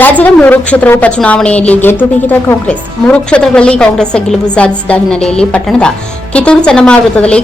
ರಾಜ್ಯದ ಮೂರು ಕ್ಷೇತ್ರ ಉಪಚುನಾವಣೆಯಲ್ಲಿ ಗೆದ್ದು ಬೀಗಿದ ಕಾಂಗ್ರೆಸ್. ಮೂರು ಕ್ಷೇತ್ರಗಳಲ್ಲಿ ಕಾಂಗ್ರೆಸ್ ಗೆಲುವು ಸಾಧಿಸಿದ ಹಿನ್ನೆಲೆಯಲ್ಲಿ ಪಟ್ಟಣದ ಕಿತ್ತೂರು ಚೆನ್ನಮ್ಮ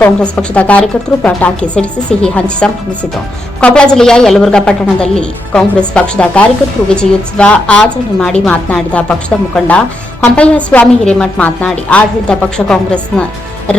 ಕಾಂಗ್ರೆಸ್ ಪಕ್ಷದ ಕಾರ್ಯಕರ್ತರು ಪಟಾಕಿ ಸಿಡಿಸಿ ಸಿಹಿ ಹಂಚಿ ಸಂಭ್ರಮಿಸಿತು. ಕೊಪ್ಪಳ ಜಿಲ್ಲೆಯ ಯಲಬುರ್ಗ ಪಟ್ಟಣದಲ್ಲಿ ಕಾಂಗ್ರೆಸ್ ಪಕ್ಷದ ಕಾರ್ಯಕರ್ತರು ವಿಜಯೋತ್ಸವ ಆಚರಣೆ ಮಾಡಿ ಮಾತನಾಡಿದ ಪಕ್ಷದ ಮುಖಂಡ ಹಂಪಯ್ಯ ಸ್ವಾಮಿ ಹಿರೇಮಠ್ ಮಾತನಾಡಿ, ಆಡಳಿತ ಪಕ್ಷ ಕಾಂಗ್ರೆಸ್ನ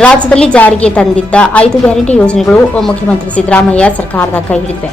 ರಾಜ್ಯದಲ್ಲಿ ಜಾರಿಗೆ ತಂದಿದ್ದ ಐದು ಗ್ಯಾರಂಟಿ ಯೋಜನೆಗಳು ಮುಖ್ಯಮಂತ್ರಿ ಸಿದ್ದರಾಮಯ್ಯ ಸರ್ಕಾರದ ಕೈ ಹಿಡಿದಿವೆ.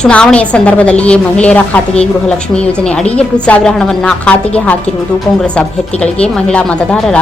ಚುನಾವಣೆಯ ಸಂದರ್ಭದಲ್ಲಿಯೇ ಮಹಿಳೆಯರ ಖಾತೆಗೆ ಗೃಹಲಕ್ಷ್ಮಿ ಯೋಜನೆ ಅಡಿ ಎರಡು ಸಾವಿರ ಹಣವನ್ನು ಖಾತೆಗೆ ಹಾಕಿರುವುದು ಕಾಂಗ್ರೆಸ್ ಅಭ್ಯರ್ಥಿಗಳಿಗೆ ಮಹಿಳಾ ಮತದಾರರ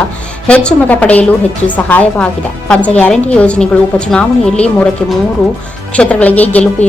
ಹೆಚ್ಚು ಮತ ಪಡೆಯಲು ಹೆಚ್ಚು ಸಹಾಯವಾಗಿದೆ. ಪಂಚ ಗ್ಯಾರಂಟಿ ಯೋಜನೆಗಳು ಉಪಚುನಾವಣೆಯಲ್ಲಿ ಮೂರಕ್ಕೆ ಮೂರು ಕ್ಷೇತ್ರಗಳಿಗೆ ಗೆಲುವು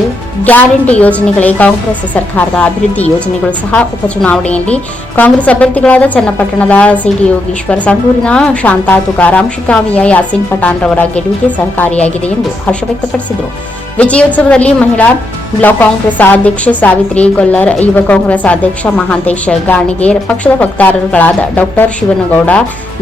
ಗ್ಯಾರಂಟಿ ಯೋಜನೆಗಳೇ ಕಾಂಗ್ರೆಸ್ ಸರ್ಕಾರದ ಅಭಿವೃದ್ಧಿ ಯೋಜನೆಗಳು ಸಹ ಉಪಚುನಾವಣೆಯಲ್ಲಿ ಕಾಂಗ್ರೆಸ್ ಅಭ್ಯರ್ಥಿಗಳಾದ ಚನ್ನಪಟ್ಟಣದ ಸಿಟಿ ಯೋಗೀಶ್ವರ್ ಸಂಡೂರಿನ ಶಾಂತಾ ತುಕಾರಾಮ್ ಶಿಕಾಮಿಯ ಯಾಸಿನ್ ಪಠಾಣ್ ರವರ ಗೆಲುವಿಗೆ ಸಹಕಾರಿಯಾಗಿದೆ ಎಂದು ಹರ್ಷ ವ್ಯಕ್ತಪಡಿಸಿದರು. ವಿಜಯೋತ್ಸವದಲ್ಲಿ ಮಹಿಳಾ ಬ್ಲಾಕ್ ಕಾಂಗ್ರೆಸ್ ಅಧ್ಯಕ್ಷೆ ಸಾವಿತ್ರಿ ಗೊಲ್ಲರ್, ಯುವ ಕಾಂಗ್ರೆಸ್ ಅಧ್ಯಕ್ಷ ಮಹಾಂತೇಶ್ ಗಾಣಿಗೇರ್ ಪಕ್ಷದ ವಕ್ತಾರರುಗಳಾದ ಡಾಕ್ಟರ್ ಶಿವನಗೌಡ,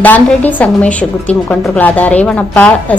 ದಾನ್ರೆಡ್ಡಿ ಸಂಗಮೇಶ್ ಗುತ್ತಿ ಮುಖಂಡರುಗಳಾದ ರೇವಣಪ್ಪ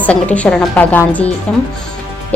ಸಂಗಟಿ ಶರಣಪ್ಪ ಗಾಂಜಿ ಎಂ.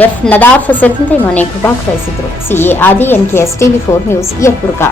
ಎಫ್. ನದಾಫ್ ಸೇರಿದಂತೆ ಇನ್ನೂ ಅನೇಕರು ಭಾಗವಹಿಸಿದರು CA, Adi NKS TV four news Yelburga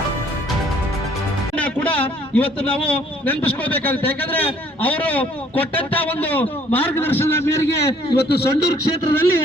ಇವತ್ತು ನಾವು ನೆನಪಿಸ್ಕೊಳ್ಬೇಕಾಗುತ್ತೆ. ಯಾಕಂದ್ರೆ ಅವರು ಕೊಟ್ಟಂತ ಒಂದು ಮಾರ್ಗದರ್ಶನದ ಮೇರೆಗೆ ಇವತ್ತು ಸಂಡೂರು ಕ್ಷೇತ್ರದಲ್ಲಿ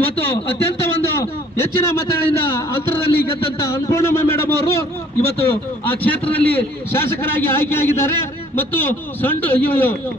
ಇವತ್ತು ಅತ್ಯಂತ ಒಂದು ಹೆಚ್ಚಿನ ಮತಗಳಿಂದ ಅಂತರದಲ್ಲಿ ಗೆದ್ದಂತ ಅನ್ನಪೂರ್ಣಮ್ಮ ಮೇಡಮ್ ಅವರು ಇವತ್ತು ಆ ಕ್ಷೇತ್ರದಲ್ಲಿ ಶಾಸಕರಾಗಿ ಆಯ್ಕೆಯಾಗಿದ್ದಾರೆ. ಮತ್ತು ಸಂಡು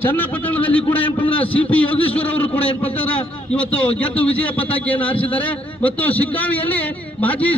ಚನ್ನಪಟ್ಟಣದಲ್ಲಿ ಕೂಡ ಏನಪ್ಪ ಅಂದ್ರೆ ಸಿ ಪಿ ಯೋಗೇಶ್ವರ್ ಅವರು ಕೂಡ ಏನಪ್ಪ ಅಂತಂದ್ರೆ ಇವತ್ತು ಗೆದ್ದು ವಿಜಯ ಪತಾಕೆಯನ್ನು ಹಾರಿಸಿದ್ದಾರೆ ಮತ್ತು ಶಿಗ್ಗಾವಿಯಲ್ಲಿ ಮಾಜಿ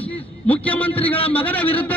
ಮುಖ್ಯಮಂತ್ರಿಗಳ ಮಗನ ವಿರುದ್ಧ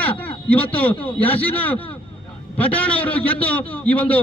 ಇವತ್ತು ಯಾಸೀನ ಪಠಾಣ್ ಅವರು ಗೆದ್ದು ಈ ಒಂದು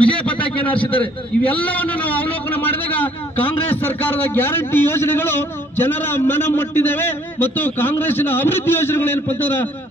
ವಿಜಯ ಪತಾಕೆಯನ್ನು ಹಾರಿಸಿದ್ದಾರೆ. ಇವೆಲ್ಲವನ್ನು ನಾವು ಅವಲೋಕನ ಮಾಡಿದಾಗ ಕಾಂಗ್ರೆಸ್ ಸರ್ಕಾರದ ಗ್ಯಾರಂಟಿ ಯೋಜನೆಗಳು ಜನರ ಮನ ಮುಟ್ಟಿದ್ದಾವೆ ಮತ್ತು ಕಾಂಗ್ರೆಸ್ನ ಅಭಿವೃದ್ಧಿ ಯೋಜನೆಗಳು ಏನಪ್ಪ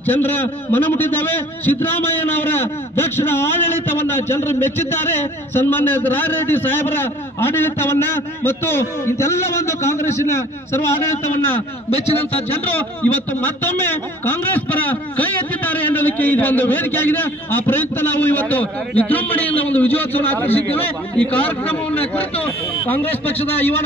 ಜನರ ಮನ ಮುಟ್ಟಿದ್ದಾವೆ? ಸಿದ್ದರಾಮಯ್ಯನವರ ದಕ್ಷಿಣ ಆಡಳಿತವನ್ನ ಜನರು ಮೆಚ್ಚಿದ್ದಾರೆ. ಸನ್ಮಾನ್ಯ ರಾಯರೆಡ್ಡಿ ಸಾಹೇಬರ ಆಡಳಿತವನ್ನ ಮತ್ತು ಇದೆಲ್ಲ ಒಂದು ಕಾಂಗ್ರೆಸ್ಸಿನ ಸರ್ವ ಆಡಳಿತವನ್ನ ಮೆಚ್ಚಿದಂತ ಜನರು ಇವತ್ತು ಮತ್ತೊಮ್ಮೆ ಕಾಂಗ್ರೆಸ್ ಪರ ಕೈ ಎತ್ತಿದ್ದಾರೆ ಎನ್ನುವುದಕ್ಕೆ ಇದು ಒಂದು ವೇದಿಕೆಯಾಗಿದೆ ಆ ಪ್ರಯುಕ್ತ ನಾವು ಇವತ್ತು ವಿಜೃಂಭಣೆಯಿಂದ ಒಂದು ವಿಜಯೋತ್ಸವ ಆಚರಿಸಿದ್ದೇವೆ. ಈ ಕಾರ್ಯಕ್ರಮವನ್ನ ಕುರಿತು ಕಾಂಗ್ರೆಸ್ ಪಕ್ಷದ ಯುವ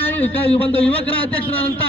ನಾಯಕ ಒಂದು ಯುವಕರ ಅಧ್ಯಕ್ಷರಾದಂತ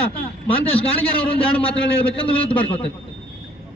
ಮಹಂತೇಶ್ ಗಾಣಿಗೆ ಅವರು ಒಂದು ಎರಡು ಮಾತುಗಳನ್ನು ಹೇಳ್ಬೇಕೆಂದು ವಿನಂತಿ ಮಾಡ್ಕೊಳ್ತೇವೆ